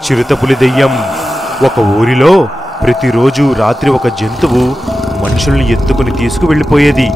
చిరుతపులి దెయ్యం. ఒక ఊరిలో ప్రతిరోజు రాత్రి ఒక జంతువు మనుషుల్ని ఎత్తుకుని తీసుకువెళ్ళిపోయేది.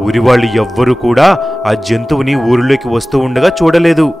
ఊరి వాళ్ళు ఎవ్వరూ కూడా ఆ జంతువుని ఊరిలోకి వస్తూ ఉండగా చూడలేదు.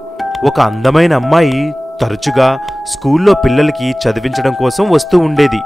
ఒక అందమైన అమ్మాయి తరచుగా స్కూల్లో పిల్లలకి చదివించడం కోసం వస్తూ ఉండేది.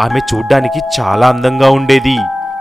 ఆమె చూడ్డానికి చాలా అందంగా ఉండేది.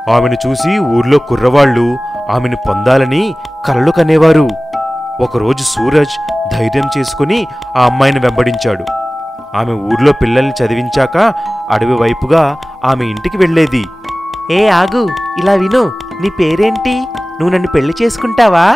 ఆమెను చూసి ఊర్లో కుర్రవాళ్ళు ఆమెను పొందాలని కలలు కనేవారు. ఒకరోజు సూరజ్ ధైర్యం చేసుకుని ఆ అమ్మాయిని వెంబడించాడు. ఆమె ఊర్లో పిల్లల్ని చదివించాక అడవి వైపుగా ఆమె ఇంటికి వెళ్ళేది. ఏ ఆగు ఇలా విను. నీ పేరేంటి? నువ్వు నన్ను పెళ్ళి చేసుకుంటావా?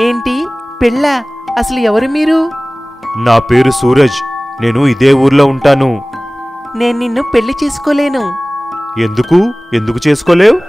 ఏంటి? పెళ్ళా? అసలు ఎవరు మీరు? నా పేరు సూరజ్. నేను ఇదే ఊర్లో ఉంటాను. నేను నిన్ను పెళ్ళి చేసుకోలేను. ఎందుకు? ఎందుకు చేసుకోలేవు.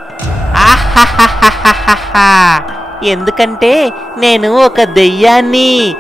ఎందుకంటే నేను ఒక దెయ్యాన్ని.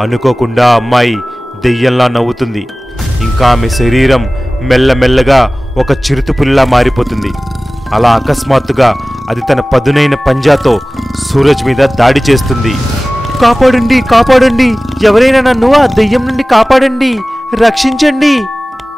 అనుకోకుండా అమ్మాయి దెయ్యంలా నవ్వుతుంది. ఇంకా ఆమె శరీరం మెల్లమెల్లగా ఒక చిరుతుపుల్లా మారిపోతుంది. అలా అకస్మాత్తుగా అది తన పదునైన పంజాతో సూరజ్ మీద దాడి చేస్తుంది. కాపాడండి కాపాడండి. ఎవరైనా నన్ను ఆ దెయ్యం నుండి కాపాడండి. రక్షించండి.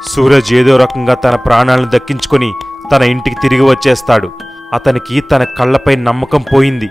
సూరజ్ ఏదో రకంగా తన ప్రాణాలను దక్కించుకొని తన ఇంటికి తిరిగి వచ్చేస్తాడు. అతనికి తన కళ్ళపై నమ్మకం పోయింది.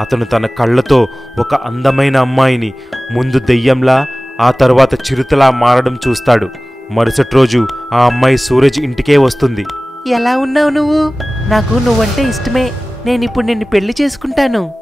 అతను తన కళ్ళతో ఒక అందమైన అమ్మాయిని ముందు దెయ్యంలా ఆ తర్వాత చిరుతలా మారడం చూస్తాడు. మరుసటి రోజు ఆ అమ్మాయి సూరజ్ ఇంటికే వస్తుంది. ఎలా ఉన్నావు నువ్వు? నాకు నువ్వంటే ఇష్టమే. నేను ఇప్పుడు నిన్ను పెళ్ళి చేసుకుంటాను.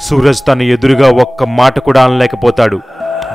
సూరజ్ తన ఎదురుగా ఒక్క మాట కూడా అనలేకపోతాడు.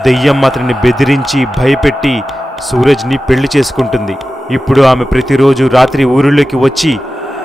దెయ్యం అతనిని బెదిరించి భయపెట్టి సూరజ్ని పెళ్ళి చేసుకుంటుంది. ఇప్పుడు ఆమె ప్రతిరోజు రాత్రి ఊరిలోకి వచ్చి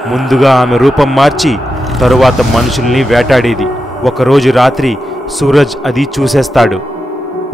ముందుగా ఆమె రూపం మార్చి తరువాత మనుషుల్ని వేటాడేది. ఒకరోజు రాత్రి సూరజ్ అది చూసేస్తాడు.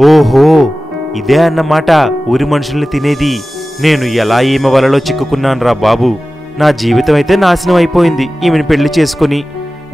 ఓహో ఇదే అన్నమాట ఊరి మనుషుల్ని తినేది. నేను ఎలా ఈమె వలలో చిక్కుకున్నాను రా బాబు? నా జీవితం అయితే నాశనం అయిపోయింది ఈమెను పెళ్ళి చేసుకుని.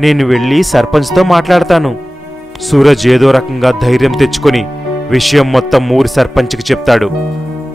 నేను వెళ్ళి సర్పంచ్తో మాట్లాడతాను. సూరజ్ ఏదో రకంగా ధైర్యం తెచ్చుకొని విషయం మొత్తం ఊరి సర్పంచ్కి చెప్తాడు.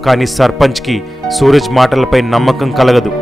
కానీ సర్పంచ్కి సూరజ్ మాటలపై నమ్మకం కలగదు.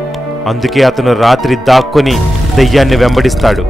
అందుకే అతను రాత్రి దాక్కొని దెయ్యాన్ని వెంబడిస్తాడు.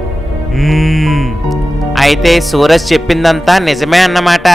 అయితే సూరజ్ చెప్పిందంతా నిజమే అన్నమాట.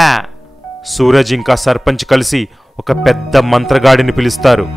సూరజ్ ఇంకా సర్పంచ్ కలిసి ఒక పెద్ద మంత్రగాడిని పిలుస్తారు.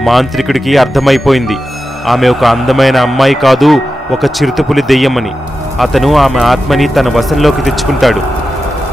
మాంత్రికుడికి అర్థమైపోయింది. ఆమె ఒక అందమైన అమ్మాయి కాదు ఒక చిరుతపులి దెయ్యమని. అతను ఆమె ఆత్మని తన వశంలోకి తెచ్చుకుంటాడు.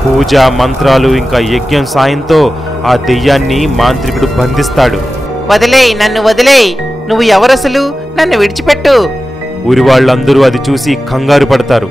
పూజ మంత్రాలు ఇంకా యజ్ఞం సాయంతో ఆ దెయ్యాన్ని మాంత్రికుడు బంధిస్తాడు. వదిలేయ్ నన్ను వదిలేయ్. నువ్వు ఎవరసలు? నన్ను విడిచిపెట్టు. ఊరి వాళ్ళందరూ అది చూసి కంగారు పడతారు.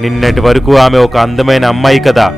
నిన్నటి వరకు ఆమె ఒక అందమైన అమ్మాయి కదా.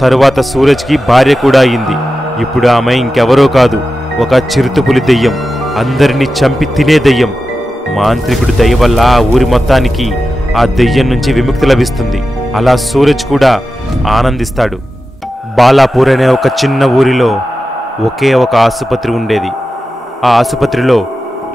తరువాత సూరజ్కి భార్య కూడా అయింది. ఇప్పుడు ఆమె ఇంకెవరో కాదు. ఒక చిరుతుపులి దెయ్యం. అందరినీ చంపి తినే దెయ్యం. మాంత్రికుడి దయ వల్ల ఆ ఊరి మొత్తానికి ఆ దెయ్యం నుంచి విముక్తి లభిస్తుంది. అలా సూరజ్ కూడా ఆనందిస్తాడు. బాలాపూర్ అనే ఒక చిన్న ఊరిలో ఒకే ఒక ఆసుపత్రి ఉండేది. ఆ ఆసుపత్రిలో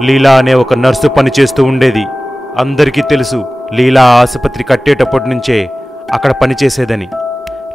లీలా అనే ఒక నర్సు పనిచేస్తూ ఉండేది. అందరికీ తెలుసు లీలా ఆసుపత్రి కట్టేటప్పటి నుంచే అక్కడ పనిచేసేదని.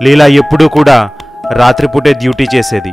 లీలా ఎప్పుడూ కూడా రాత్రిపూటే డ్యూటీ చేసేది.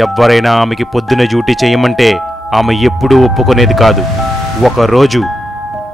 ఎవ్వరైనా ఆమెకి పొద్దున డ్యూటీ చేయమంటే ఆమె ఎప్పుడూ ఒప్పుకునేది కాదు. ఒకరోజు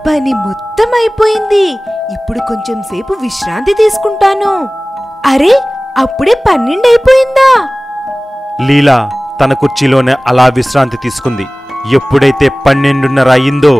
పని మొత్తం అయిపోయింది ఇప్పుడు కొంచెం సేపు విశ్రాంతి తీసుకుంటాను. అరే అప్పుడే పన్నెండు అయిపోయిందా లీలా తన కుర్చీలోనే అలా విశ్రాంతి తీసుకుంది. ఎప్పుడైతే పన్నెండున్నర అయిందో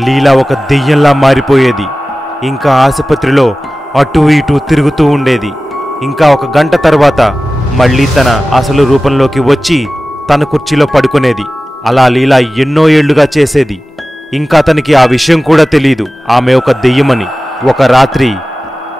లీలా ఒక దెయ్యంలా మారిపోయేది. ఇంకా ఆసుపత్రిలో అటు ఇటు తిరుగుతూ ఉండేది. ఇంకా ఒక గంట తర్వాత మళ్ళీ తన అసలు రూపంలోకి వచ్చి తన కుర్చీలో పడుకునేది. అలా లీలా ఎన్నో ఏళ్ళుగా చేసేది. ఇంకా అతనికి ఆ విషయం కూడా తెలియదు ఆమె ఒక దెయ్యమని. ఒక రాత్రి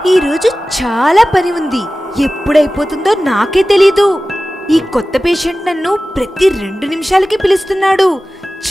ఈరోజు చాలా పని ఉంది. ఎప్పుడైపోతుందో నాకే తెలీదు. ఈ కొత్త పేషెంట్ నన్ను ప్రతి రెండు నిమిషాలకి పిలుస్తున్నాడు.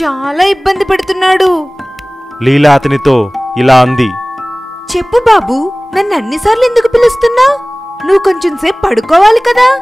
చాలా ఇబ్బంది పెడుతున్నాడు. లీలా అతనితో ఇలా అంది. చెప్పు బాబు నన్ను అన్నిసార్లు ఎందుకు పిలుస్తున్నావు? నువ్వు కొంచెం సేపు పడుకోవాలి కదా?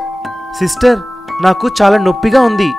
సిస్టర్ నాకు చాలా నొప్పిగా ఉంది.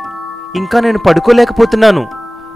ఇంకా నేను పడుకోలేకపోతున్నాను.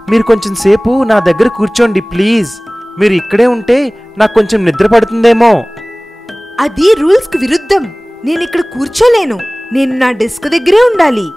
మీరు కొంచెం సేపు నా దగ్గర కూర్చోండి ప్లీజ్. మీరు ఇక్కడే ఉంటే నాకు కొంచెం నిద్ర పడుతుందేమో. అది రూల్స్కి విరుద్ధం. నేను ఇక్కడ కూర్చోలేను. నేను నా డెస్క్ దగ్గరే ఉండాలి.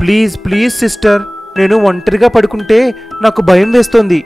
Please please sister. నేను ఒంటరిగా పడుకుంటే నాకు భయం వేస్తోంది.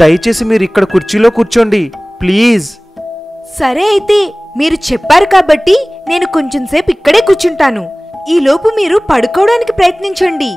దయచేసి మీరు ఇక్కడ కుర్చీలో కూర్చోండి ప్లీజ్. సరే అయితే మీరు చెప్పారు కాబట్టి నేను కొంచెం సేపు ఇక్కడే కూర్చుంటాను. ఈలోపు మీరు పడుకోవడానికి ప్రయత్నించండి.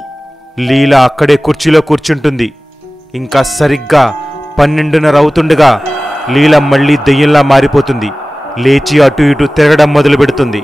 లీల అక్కడే కుర్చీలో కూర్చుంటుంది. ఇంకా సరిగ్గా పన్నెండున్నర అవుతుండగా లీల మళ్ళీ దెయ్యంలా మారిపోతుంది. లేచి అటు ఇటు తిరగడం మొదలు పెడుతుంది!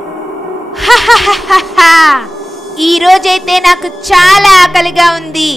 ఈ రోజైతే నాకు చాలా ఆకలిగా ఉంది.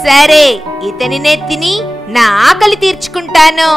సరే ఇతనినే తిని నా ఆకలి తీర్చుకుంటాను!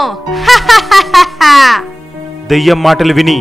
దెయ్యం మాటలు విని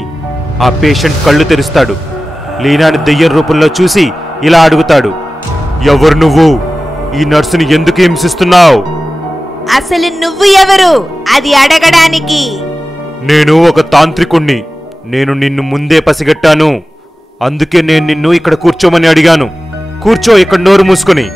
ఆ పేషెంట్ కళ్ళు తెరుస్తాడు. లీనాని దెయ్యం రూపంలో చూసి ఇలా అడుగుతాడు. ఎవరు నువ్వు? ఈ నర్సుని ఎందుకు హింసిస్తున్నావు? అసలు నువ్వు ఎవరు? అది అడగడానికి. నేను ఒక తాంత్రికుణ్ణి. నేను నిన్ను ముందే పసిగట్టాను. అందుకే నేను నిన్ను ఇక్కడ కూర్చోమని అడిగాను. కూర్చో ఇక్కడ నోరు మూసుకొని.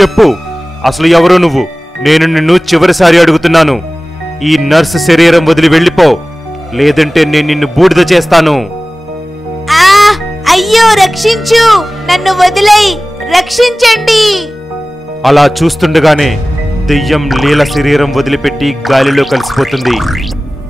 చెప్పు అసలు ఎవరో నువ్వు? నేను నిన్ను చివరిసారి అడుగుతున్నాను. ఈ నర్సు శరీరం వదిలి వెళ్ళిపో. లేదంటే నేను నిన్ను బూడిద చేస్తాను. ఆ అయ్యో రక్షించు. నన్ను వదిలేయ్. రక్షించండి. అలా చూస్తుండగానే దెయ్యం లీల శరీరం వదిలిపెట్టి గాలిలో కలిసిపోతుంది.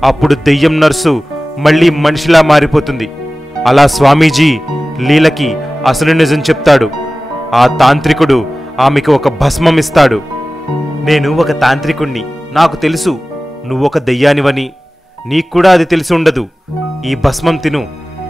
అప్పుడు దెయ్యం నర్సు మళ్ళీ మనిషిలా మారిపోతుంది. అలా స్వామీజీ లీలకి అసలు నిజం చెప్తాడు. ఆ తాంత్రికుడు ఆమెకు ఒక భస్మం ఇస్తాడు. నేను ఒక తాంత్రికుణ్ణి. నాకు తెలుసు నువ్వొక దెయ్యానివని. నీకు కూడా అది తెలిసి ఉండదు. ఈ భస్మం తిను.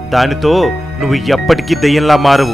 దానితో నువ్వు ఎప్పటికీ దెయ్యంలా మారవు.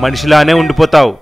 మనిషిలానే ఉండిపోతావు.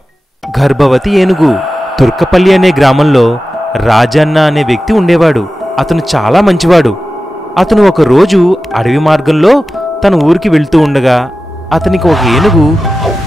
గర్భవతి ఏనుగు తుర్కపల్లి అనే గ్రామంలో రాజన్న అనే వ్యక్తి ఉండేవాడు. అతను చాలా మంచివాడు. అతను ఒక రోజు అడవి మార్గంలో తన ఊరికి వెళ్తూ ఉండగా అతనికి ఒక ఏనుగు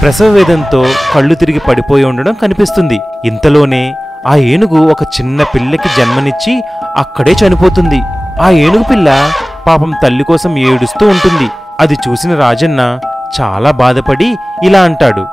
ప్రసవ వేదంతో కళ్ళు తిరిగి పడిపోయి ఉండడం కనిపిస్తుంది. ఇంతలోనే ఆ ఏనుగు ఒక చిన్న పిల్లకి జన్మనిచ్చి అక్కడే చనిపోతుంది. ఆ ఏనుగు పిల్ల పాపం తల్లి కోసం ఏడుస్తూ ఉంటుంది. అది చూసిన రాజన్న చాలా బాధపడి ఇలా అంటాడు.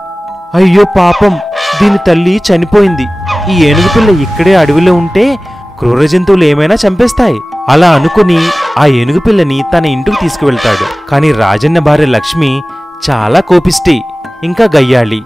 అయ్యో పాపం దీని తల్లి చనిపోయింది. ఈ ఏనుగు పిల్ల ఇక్కడే అడవిలో ఉంటే క్రూర జంతువులు ఏమైనా చంపేస్తాయి. అలా అనుకుని ఆ ఏనుగు పిల్లని తన ఇంటికి తీసుకువెళ్తాడు. కానీ రాజన్న భార్య లక్ష్మి చాలా కోపిష్టి ఇంకా గయ్యాళి.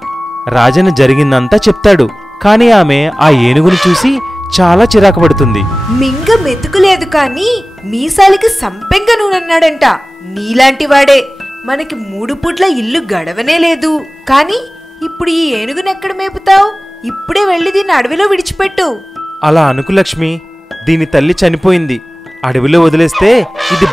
రాజన్న జరిగిందంతా చెప్తాడు కానీ ఆమె ఆ ఏనుగుని చూసి చాలా చిరాకు పడుతుంది మింగ మెతుకులేదు కానీ మీసాలికి సంపెంగ నూనన్నాడంట. నీలాంటి వాడే. మనకి మూడు పూట్ల ఇల్లు గడవనే లేదు. కానీ ఇప్పుడు ఈ ఏనుగునెక్కడ మేపుతావు? ఇప్పుడే వెళ్ళి దీన్ని అడవిలో విడిచిపెట్టు. అలా అనుకు లక్ష్మి దీని తల్లి చనిపోయింది. అడవిలో వదిలేస్తే ఇది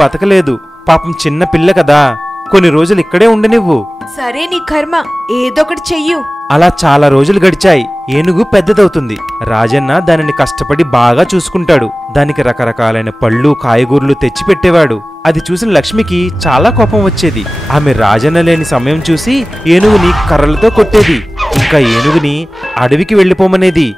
బతకలేదు. పాపం చిన్న పిల్ల కదా. కొన్ని రోజులు ఇక్కడే ఉండనివ్వు. సరే నీ కర్మ ఏదొకటి చెయ్యు. అలా చాలా రోజులు గడిచాయి. ఏనుగు పెద్దదవుతుంది. రాజన్న దానిని కష్టపడి బాగా చూసుకుంటాడు. దానికి రకరకాలైన పళ్ళు కాయగూరలు తెచ్చి పెట్టేవాడు అది చూసిన లక్ష్మికి చాలా కోపం వచ్చేది. ఆమె రాజన్న లేని సమయం చూసి ఏనుగుని కర్రలతో కొట్టేది. ఇంకా ఏనుగుని అడవికి వెళ్ళిపోమనేది.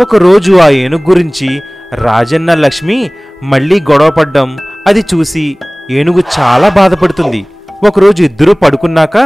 ఒక రోజు ఆ ఏనుగు గురించి రాజన్న లక్ష్మి మళ్ళీ గొడవ పడ్డం అది చూసి ఏనుగు చాలా బాధపడుతుంది. ఒకరోజు ఇద్దరూ పడుకున్నాక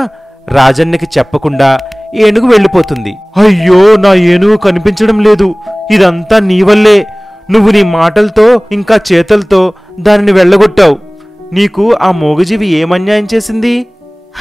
రాజన్నకి చెప్పకుండా ఏనుగు వెళ్ళిపోతుంది. అయ్యో నా ఏనుగు కనిపించడం లేదు. ఇదంతా నీ వల్లే. నువ్వు నీ మాటలతో ఇంకా చేతలతో దానిని వెళ్ళగొట్టావు. నీకు ఆ మోగజీవి ఏమన్యాయం చేసింది?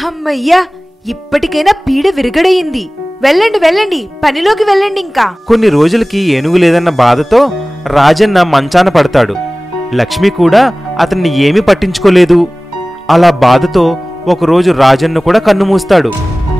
అమ్మయ్యా ఇప్పటికైనా పీడ విరగడయింది. వెళ్ళండి వెళ్ళండి పనిలోకి వెళ్ళండి ఇంకా. కొన్ని రోజులకి ఏనుగు లేదన్న బాధతో రాజన్న మంచాన పడతాడు. లక్ష్మి కూడా అతన్ని ఏమీ పట్టించుకోలేదు. అలా బాధతో ఒకరోజు రాజన్న కూడా కన్నుమూస్తాడు.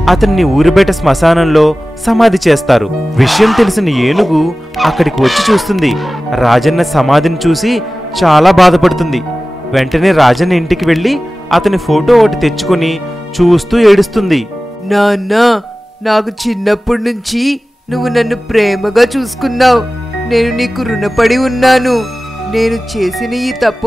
అతన్ని ఊరిబయట శ్మశానంలో సమాధి చేస్తారు. విషయం తెలిసిన ఏనుగు అక్కడికి వచ్చి చూస్తుంది. రాజన్న సమాధిని చూసి చాలా బాధపడుతుంది. వెంటనే రాజన్న ఇంటికి వెళ్ళి అతని ఫోటో ఒకటి తెచ్చుకొని చూస్తూ ఏడుస్తుంది. నాన్న నాకు చిన్నప్పటి నుంచి నువ్వు నన్ను ప్రేమగా చూసుకున్నావు. నేను నీకు రుణపడి ఉన్నాను. నేను చేసిన ఈ తప్పు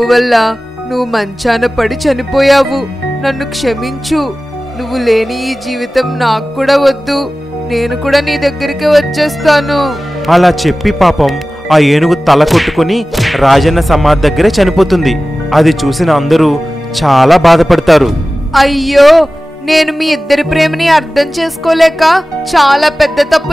వల్ల నువ్వు మంచాన పడి చనిపోయావు. నన్ను క్షమించు. నువ్వు లేని ఈ జీవితం నాకు కూడా వద్దు. నేను కూడా నీ దగ్గరికి వచ్చేస్తాను. అలా చెప్పి పాపం ఆ ఏనుగు తల కొట్టుకుని రాజన్న సమాధి దగ్గరే చనిపోతుంది. అది చూసిన అందరూ చాలా బాధపడతారు. అయ్యో నేను మీ ఇద్దరి ప్రేమని అర్థం చేసుకోలేక చాలా పెద్ద తప్పు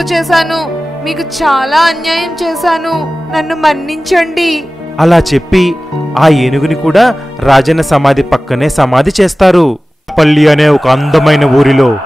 చేశాను. మీకు చాలా అన్యాయం చేశాను. నన్ను మన్నించండి. అలా చెప్పి ఆ ఏనుగుని కూడా రాజన్న సమాధి పక్కనే సమాధి చేస్తారు. పల్లి అనే ఒక అందమైన ఊరిలో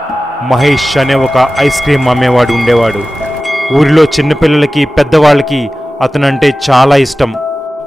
మహేష్ అనే ఒక ఐస్ క్రీమ్ అమ్మేవాడు ఉండేవాడు. ఊరిలో చిన్నపిల్లలకి పెద్దవాళ్ళకి అతనంటే చాలా ఇష్టం.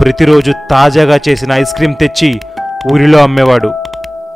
ప్రతిరోజు తాజాగా చేసిన ఐస్ క్రీమ్ తెచ్చి ఊరిలో అమ్మేవాడు.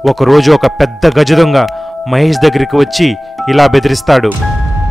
ఒకరోజు ఒక పెద్ద గజ దొంగ మహేష్ దగ్గరికి వచ్చి ఇలా బెదిరిస్తాడు.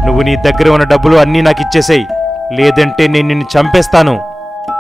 నువ్వు నీ దగ్గర ఉన్న డబ్బులు అన్నీ నాకు ఇచ్చేసేయ్. లేదంటే నేను నిన్ను చంపేస్తాను.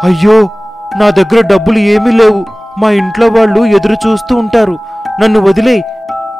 అయ్యో! నా దగ్గర డబ్బులు ఏమీ లేవు. మా ఇంట్లో వాళ్ళు ఎదురు చూస్తూ ఉంటారు. నన్ను వదిలేయ్.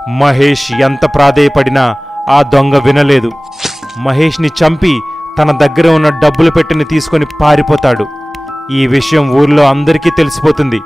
మహేష్ ఎంత ప్రాధేయపడినా ఆ దొంగ వినలేదు. మహేష్ని చంపి తన దగ్గర ఉన్న డబ్బులు పెట్టిని తీసుకొని పారిపోతాడు. ఈ విషయం ఊర్లో అందరికీ తెలిసిపోతుంది.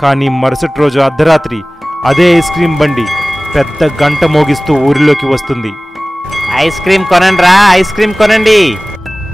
కానీ మరుసటి రోజు అర్ధరాత్రి అదే ఐస్ క్రీం బండి పెద్ద గంట మోగిస్తూ ఊరిలోకి వస్తుంది. ఐస్ క్రీమ్ కొనండి రా ఐస్ క్రీమ్ కొనండి.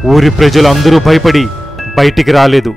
ఊరి ప్రజలందరూ భయపడి బయటికి రాలేదు.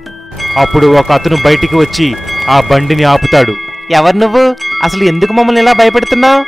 అప్పుడు ఒక అతను బయటికి వచ్చి ఆ బండిని ఆపుతాడు. ఎవరు నువ్వు? అసలు ఎందుకు మమ్మల్ని ఇలా భయపెడుతున్నావు?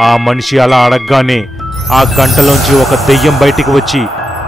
ఆ మనిషి అలా అడగగానే ఆ గంటలోంచి ఒక దెయ్యం బయటికి వచ్చి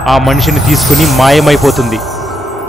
ఆ మనిషిని తీసుకుని మాయమైపోతుంది.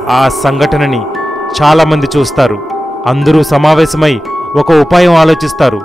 ఆ సంఘటనని చాలామంది చూస్తారు. అందరూ సమావేశమై ఒక ఉపాయం ఆలోచిస్తారు.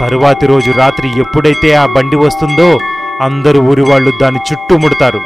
తరువాతి రోజు రాత్రి ఎప్పుడైతే ఆ బండి వస్తుందో అందరూ ఊరి వాళ్ళు దాన్ని చుట్టుముడతారు.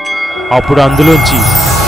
అప్పుడు అందులోంచి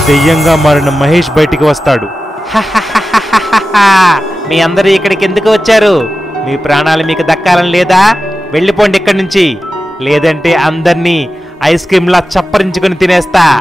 దెయ్యంగా మారిన మహేష్ బయటికి వస్తాడు. మీ అందరూ ఇక్కడికి ఎందుకు వచ్చారు? మీ ప్రాణాలు మీకు దక్కాలని లేదా? వెళ్ళిపోండి ఇక్కడి నుంచి. లేదంటే అందరినీ ఐస్ క్రీమ్లా చప్పరించుకొని తినేస్తా.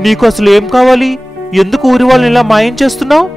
నీకు అసలు ఏం కావాలి? ఎందుకు ఊరి వాళ్ళని ఇలా మాయం చేస్తున్నావు?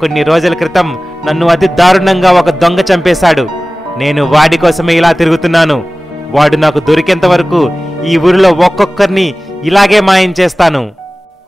కొన్ని రోజుల క్రితం నన్ను అతి దారుణంగా ఒక దొంగ చంపేశాడు. నేను వాడి కోసమే ఇలా తిరుగుతున్నాను. వాడు నాకు దొరికేంత వరకు ఈ ఊరిలో ఒక్కొక్కరిని ఇలాగే మాయం చేస్తాను.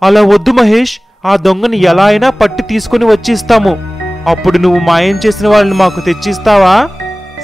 అలా వద్దు మహేష్. ఆ దొంగని ఎలా అయినా పట్టి తీసుకుని వచ్చిస్తాము. అప్పుడు నువ్వు మాయం చేసిన వాళ్ళని మాకు తెచ్చిస్తావా?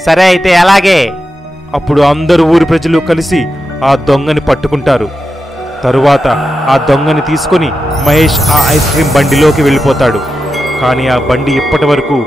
సరే అయితే అలాగే. అప్పుడు అందరు ఊరి ప్రజలు కలిసి ఆ దొంగని పట్టుకుంటారు. తరువాత ఆ దొంగని తీసుకొని మహేష్ ఆ ఐస్ క్రీం బండిలోకి వెళ్ళిపోతాడు. కానీ ఆ బండి ఇప్పటి వరకు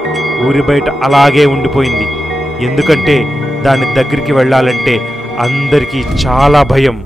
ఊరి బయట అలాగే ఉండిపోయింది. ఎందుకంటే దాని దగ్గరికి వెళ్ళాలంటే అందరికీ చాలా భయం.